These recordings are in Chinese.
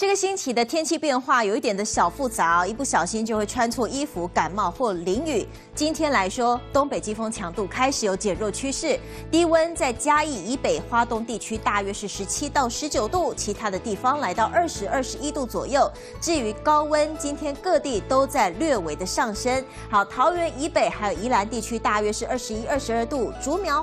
这个星期的天气变化有一点的小复杂，一不小心就会穿错衣服，感冒或淋雨。今天来说，东北季风强度开始有减弱趋势，低温在嘉义以北、花东地区大约是十七到十九度，其他的地方来到二十二十一度左右。至于高温，今天各地都在略微的上升。好，桃园以北还有宜兰地区大约是二十一、二十二度，竹苗、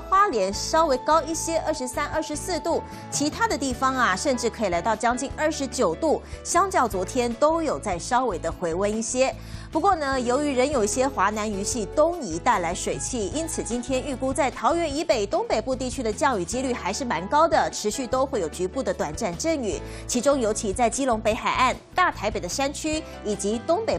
花莲稍微高一些，二十三、二十四度，其他的地方啊，甚至可以来到将近二十九度。相较昨天都有在稍微的回温一些，不过呢，由于仍有一些华南鱼系东移带来水汽，因此今天预估在桃园以北、东北部地区的降雨几率还是蛮高的，持续都会有局部的短暂阵雨，其中尤其在基隆北海岸、大台北的山区以及东北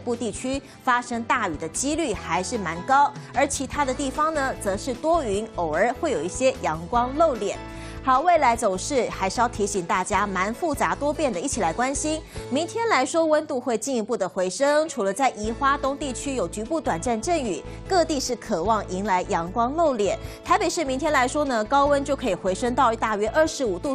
部地区发生大雨的几率还是蛮高，而其他的地方呢，则是多云，偶尔会有一些阳光露脸。好，未来走势还是要提醒大家，蛮复杂多变的，一起来关心。明天来说，温度会进一步的回升，除了在宜花东地区有局部短暂阵雨，各地是渴望迎来阳光露脸。台北市明天来说呢，高温就可以回升到大约二十五度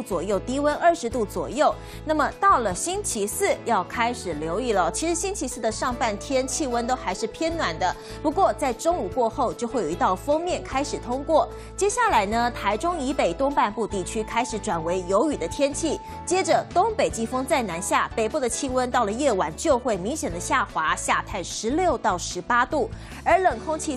左右，低温二十度左右。那么到了星期四要开始留意了，其实星期四的上半天气温都还是偏暖的，不过在中午过后就会有一道锋面开始通过，接下来呢，台中以北东半部。地区开始转为有雨的天气，接着东北季风再南下，北部的气温到了夜晚就会明显的下滑，下探十六到十八度。而冷空气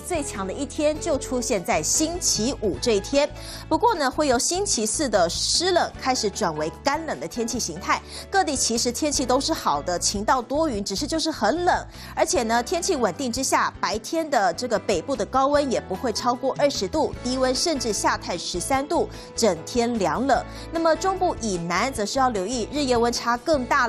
最强的一天就出现在星期五这一天。不过呢，会由星期四的湿冷开始转为干冷的天气形态。各地其实天气都是好的，晴到多云，只是就是很冷。而且呢，天气稳定之下，白天的这个北部的高温也不会超过二十度，低温甚至下探十三度，整天。凉冷，那么中部以南则是要留意日夜温差更大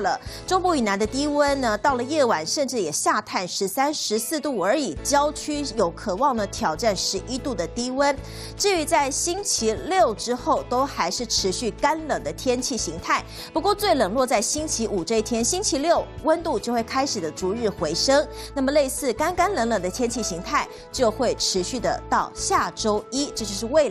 了。中部以南的低温呢，到了夜晚甚至也下探十三、十四度而已。郊区有渴望呢挑战十一度的低温。至于在星期六之后，都还是持续干冷的天气形态。不过最冷落在星期五这一天，星期六温度就会开始的逐日回升。那么类似干干冷冷的天气形态就会持续的到下周一，这就是未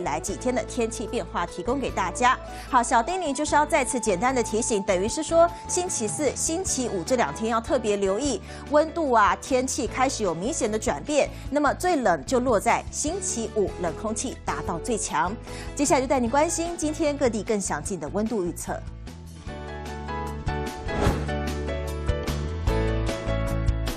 来几天的天气变化，提供给大。大家好，小丁你就是要再次简单的提醒，等于是说星期四、星期五这两天要特别留意温度啊，天气开始有明显的转变。那么最冷就落在星期五，冷空气达到最强。接下来就带你关心今天各地更详尽的温度预测。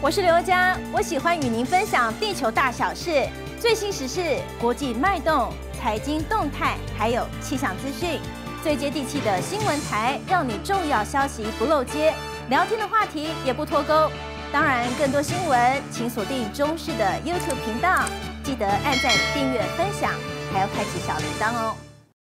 我是刘佳，我喜欢与您分享地球大小事、最新时事、国际脉动、财经动态，还有气象资讯，最接地气的新闻台，让你重要消息不漏接，聊天的话题也不脱钩。当然，更多新闻请锁定中视的 YouTube 频道，记得按赞、订阅、分享，还要开启小铃铛哦。